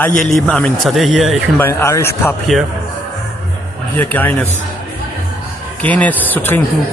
Hi ihr Lieben, Amin Zadeh hier. Ich bin bei Irish Pub hier. Und hier Geines. Genes zu trinken.